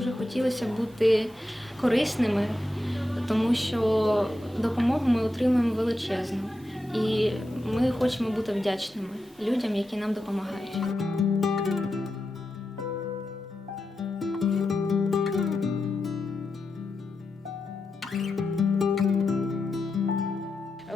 Дуже хотілося бути корисними, тому що допомогу ми отримуємо величезну. І ми хочемо бути вдячними людям, які нам допомагають.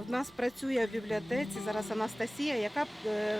В нас працює в бібліотеці зараз Анастасія, яка е,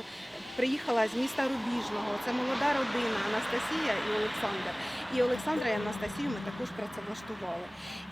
приїхала з міста Рубіжного. Це молода родина Анастасія і Олександр. І Олександра і Анастасію ми також працевлаштували.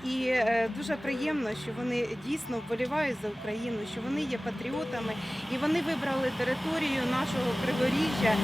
І е, дуже приємно, що вони дійсно вболівають за Україну, що вони є патріотами, і вони вибрали територію нашого Криворіжжя.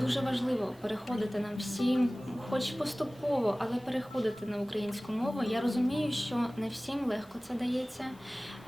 Дуже важливо переходити нам всім, хоч поступово, але переходити на українську мову. Я розумію, що не всім легко це дається.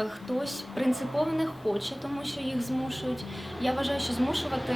Е, Хтось принципово не хоче, тому що їх змушують. Я вважаю, що змушувати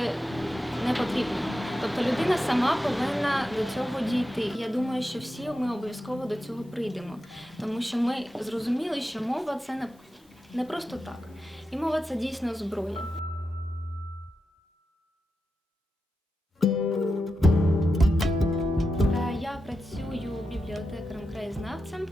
не потрібно. Тобто людина сама повинна до цього дійти. Я думаю, що всі ми обов'язково до цього прийдемо, тому що ми зрозуміли, що мова це не, не просто так. І мова це дійсно зброя. Працюю бібліотекарем-краєзнавцем.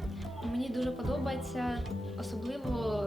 Мені дуже подобається, особливо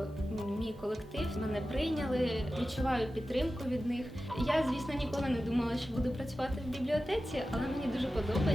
мій колектив. Мене прийняли, відчуваю підтримку від них. Я, звісно, ніколи не думала, що буду працювати в бібліотеці, але мені дуже подобається.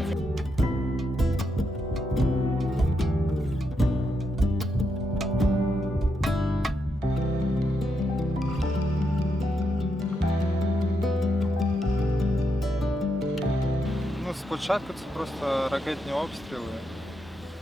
Спочатку це просто ракетні обстріли.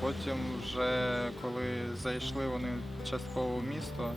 Потім, вже коли зайшли вони частково в місто,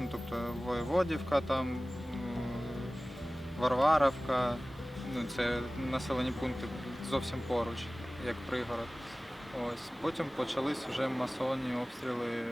ну тобто Воєводівка, там, Варваровка, ну це населені пункти зовсім поруч, як пригород. Ось. Потім почались вже масовані обстріли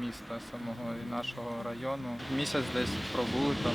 міста самого і нашого району. Місяць десь пробули там.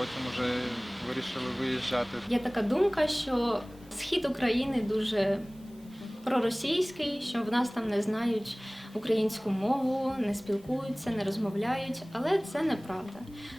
Потім вже вирішили виїжджати. Є така думка, що схід України дуже проросійський, що в нас там не знають українську мову, не спілкуються, не розмовляють, але це неправда.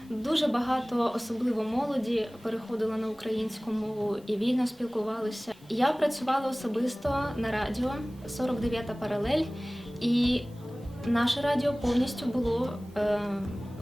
Дуже багато, особливо молоді, переходило на українську мову і вільно спілкувалися. Я працювала особисто на радіо 49-та паралель, і наше радіо повністю було е,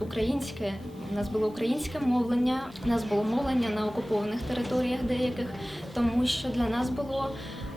українське. У нас було українське мовлення, у нас було мовлення на окупованих територіях деяких, тому що для нас було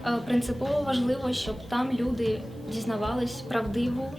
е, принципово важливо, щоб там люди дізнавались правдиву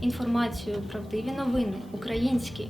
інформацію, правдиві новини, українські,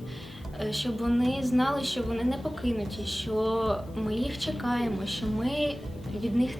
е, щоб вони знали, що вони не покинуті, що ми їх чекаємо, що ми від них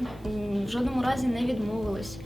в жодному разі не відмовились.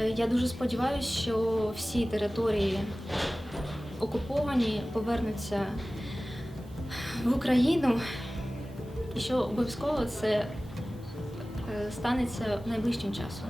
Е, Я дуже сподіваюся, що всі території окуповані повернуться в Україну, і що обов'язково це е, станеться найближчим часом.